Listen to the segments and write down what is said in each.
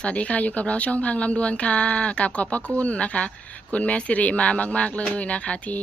สวัสดีค่ะ อยู่กับเราช่องพังลำดวนค่ะกับขอบพระคุณนะคะ คุณแม่สิริมามาก ๆเลยนะคะ ที่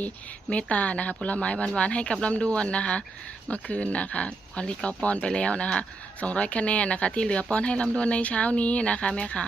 เมตตานะคะ ผลไม้หวานๆให้กับลำดวนนะคะ เมื่อคืนนะคะควันลีเกาป้อนไปแล้วนะคะ200คะแนนนะคะ ที่เหลือป้อนให้ลำดวนในเช้านี้นะคะแม่ขา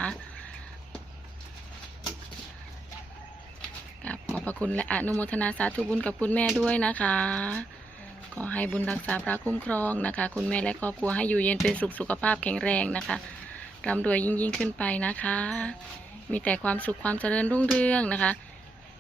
กับขอบพระคุณและอนุโมทนาสาธุบุญกับคุณแม่ด้วยนะคะขอให้บุญรักษาพระคุ้มครองนะคะ คุณแม่และครอบครัวให้อยู่เย็นเป็นสุขสุขภาพแข็งแรงนะคะ ร่ำรวยยิ่งยิ่งขึ้นไปนะคะ มีแต่ความสุขความเจริญรุ่งเรืองนะคะ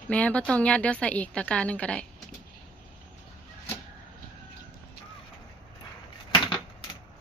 แม่บ่ต้องยัดเดี๋ยวใส่อีกตะกร้าหนึ่งก็ได้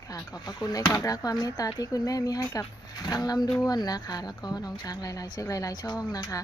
ค่ะขอบพระคุณในความรักความเมตตาที่คุณแม่มีให้กับทางลำดวนนะคะ แล้วก็น้องช้างหลายๆเชือกหลายๆช่องนะคะ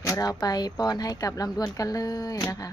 เดี๋ยวเราไปป้อนให้กับลำดวนกันเลยนะคะ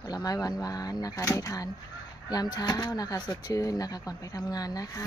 ผลไม้หวานๆนะคะ ได้ทานยามเช้านะคะ สดชื่นนะคะ ก่อนไปทำงานนะคะ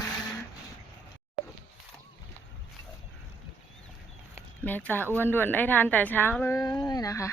แม่จ่าอ้วนด่วนได้ทานแต่เช้าเลยนะคะ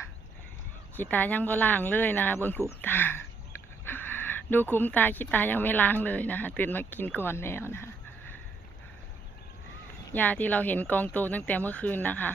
ขีตายังบ่ล้างเลยนะคะบนคุ้มตา ดูคุ้มตาขีตายังไม่ล้างเลยนะคะ ตื่นมากินก่อนแล้วนะคะยาที่เราเห็นกองโตตั้งแต่เมื่อคืนนะคะ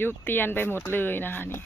ยุบเตียนไปหมดเลยนะคะนี่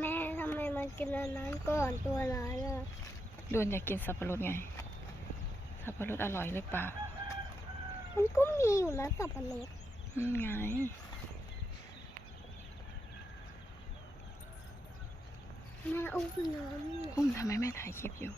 แม่ทำไมมันกินอันนั้นก่อนตัวนั้นอะด้วนอยากกินสับปะรดไง สับปะรดอร่อยหรือเปล่า มันก็มีอยู่นะสับปะรดอืมไงแม่เอาไปน้ำเนี่ยอุ้มทำไมแม่ถ่ายคลิปอยู่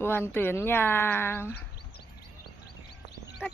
อ้วนตื่นยังก็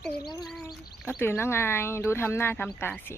ตื่นยังไงก็ตื่นแล้วไง ดูทำหน้าทำตาสิ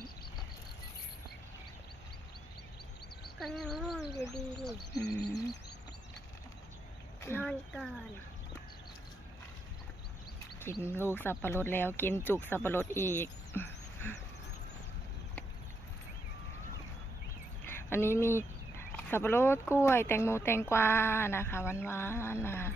ก็ยังง่วงอยู่ดีนี่อืมนอนก่อนกินลูกสับปะรดแล้วกินจุกสับปะรดอีก อันนี้มีสับปะรดกล้วย แตงโมแตงกวานะคะหวานๆนะคะ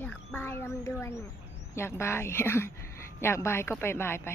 อยากบายลำดวนอะ อยากบาย อยากบายก็ไปบายไป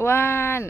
อ้วน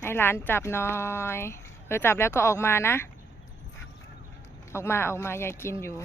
ให้หลานจับหน่อยเออจับแล้วก็ออกมานะ ออกมาออกมายายกินอยู่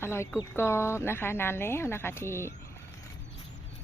อร่อยกรุบกรอบนะคะ นานแล้วนะคะที่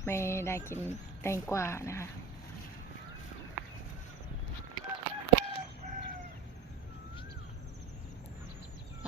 ไม่ได้กินแตงกวานะคะ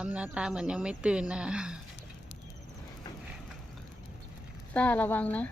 ทำหน้าตาเหมือนยังไม่ตื่นนะซ่าระวังนะ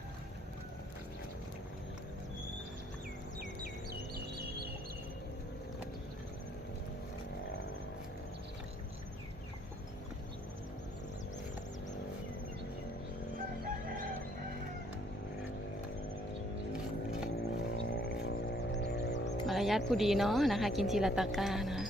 มารยาทผู้ดีเนาะนะคะ กินทีละตะกร้านะคะ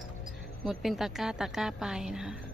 หมดเป็นตะกร้าตะกร้าไปนะคะ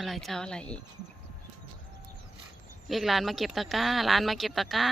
อะไรเจ้าอะไรอีก เรียกร้านมาเก็บตะกร้า ร้านมาเก็บตะกร้า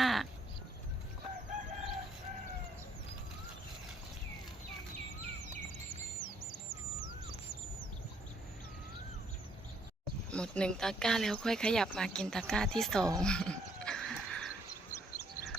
หมดหนึ่งตะกร้าแล้วค่อยขยับมากินตะกร้าที่สอง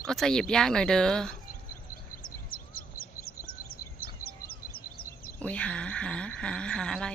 ก็จะหยิบยากหน่อยเด้ออุ้ยหาหาหาหาอะไร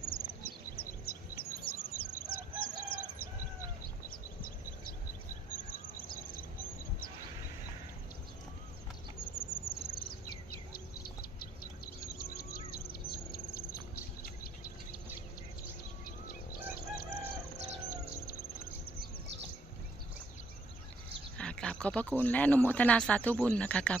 ขอบพระคุณและอนุโมทนาสาธุบุญนะคะ กับ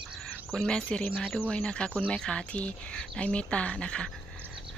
คุณแม่สิริมาด้วยนะคะ คุณแม่ขาที่ได้เมตตานะคะ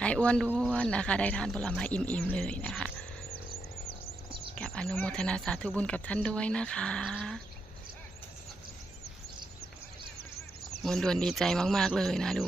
ให้อ้วนด้วนนะคะ ได้ทานผลไม้อิ่มๆเลยนะคะกับอนุโมทนาสาธุบุญกับท่านด้วยนะคะมวนดวนดีใจมาก ๆ เลยนะดู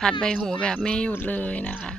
ผัดใบหูแบบไม่หยุดเลยนะคะ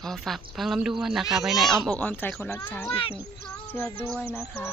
ก็ฝากพังลำด้วนนะคะไว้ในอ้อมอกอ้อมใจคนรักช้างอีกหนึ่งเชือกด้วยนะคะ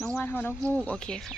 น้องวาดฮอน้องฮูก โอเคค่ะ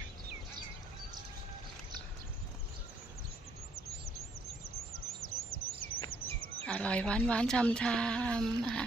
อร่อยหวานหวานๆช่ำนะคะ